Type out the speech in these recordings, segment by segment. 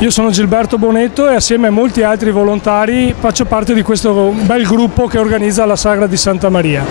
Io sono Gilberto Bonetto e assieme a molti altri volontari faccio parte di questo bel gruppo che organizza la Sagra di Santa Maria.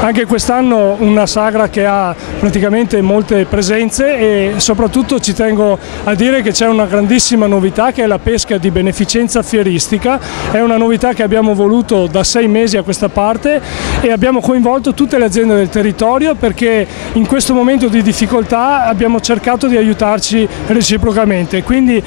Anche quest'anno una sagra che ha praticamente molte presenze e soprattutto ci tengo a dire che c'è una grandissima novità che è la pesca di beneficenza fieristica. È una novità che abbiamo voluto da sei mesi a questa parte e abbiamo coinvolto tutte le aziende del territorio perché in questo momento di difficoltà abbiamo cercato di aiutarci reciprocamente. Quindi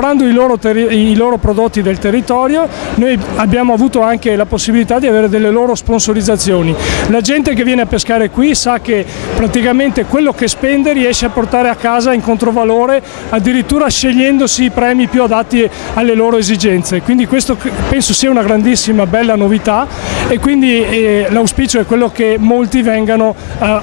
comprando i loro, i loro, prodotti del territorio noi abbiamo avuto anche la possibilità di avere delle loro sponsorizzazioni. La gente che viene a pescare qui sa che praticamente quello che spende riesce a portare a casa in controvalore addirittura scegliendosi i premi più adatti alle loro esigenze. Quindi questo penso sia una grandissima bella novità e quindi eh, l'auspicio è quello che molti vengano a,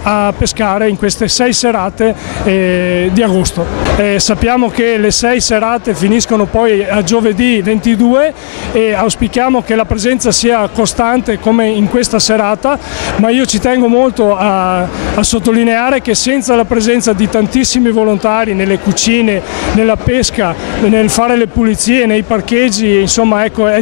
a pescare in queste sei serate eh, di agosto. Eh, sappiamo che le sei serate finiscono poi a giovedì 22 e auspichiamo che la presenza sia costante come in questa serata, ma io ci tengo molto a, a sottolineare che senza la presenza di tantissimi volontari nelle cucine, nella pesca, nel fare le pulizie, nei parcheggi, insomma ecco, è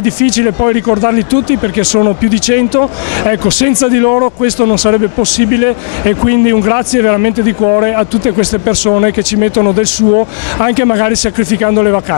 difficile poi ricordarli tutti perché sono più di 100, ecco, senza di loro questo non sarebbe possibile e quindi un grazie veramente di cuore a tutte queste persone che ci mettono del suo, anche magari sacrificando le vacanze.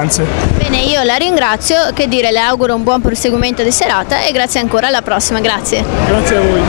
Bene, io la ringrazio, che dire, le auguro un buon proseguimento di serata e grazie ancora, alla prossima, grazie. Grazie a voi.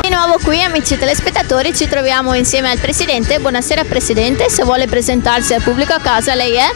Di nuovo qui, amici telespettatori, ci troviamo insieme al Presidente. Buonasera Presidente, se vuole presentarsi al pubblico a casa, lei è?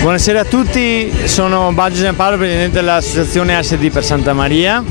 Buonasera a tutti, sono Baggio Giampaolo, Presidente dell'Associazione ASD per Santa Maria.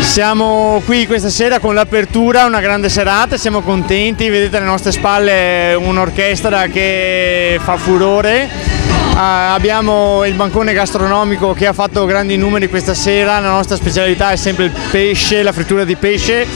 Siamo qui questa sera con l'apertura, una grande serata, siamo contenti, vedete alle nostre spalle un'orchestra che fa furore abbiamo il bancone gastronomico che ha fatto grandi numeri questa sera, la nostra specialità è sempre il pesce, la frittura di pesce,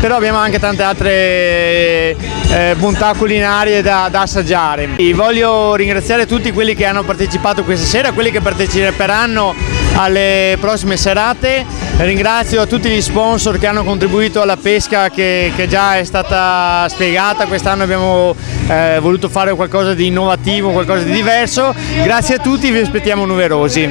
però abbiamo anche tante altre eh, bontà culinarie da, da assaggiare. E voglio ringraziare tutti quelli che hanno partecipato questa sera, quelli che parteciperanno alle prossime serate. Ringrazio tutti gli sponsor che hanno contribuito alla pesca che, che già è stata spiegata, quest'anno abbiamo eh, voluto fare qualcosa di innovativo, qualcosa di diverso. Grazie a tutti, vi aspettiamo numerosi.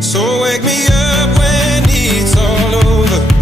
So wake me up when it's all over.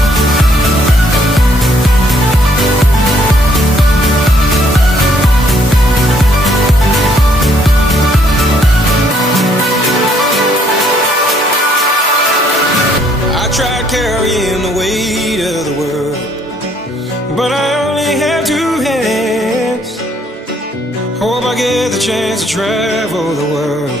plans to travel the world,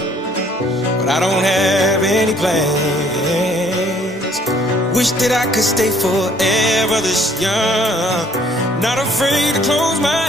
but I don't have any plans. Wish that I could stay forever this young, not afraid to close my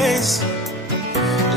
eyes.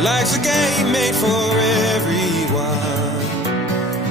Life's a game made for everyone,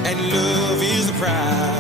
and love is the prize.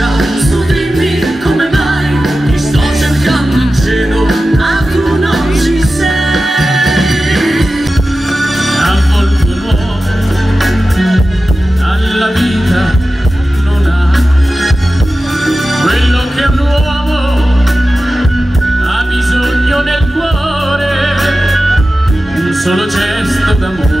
solo gesto d'amore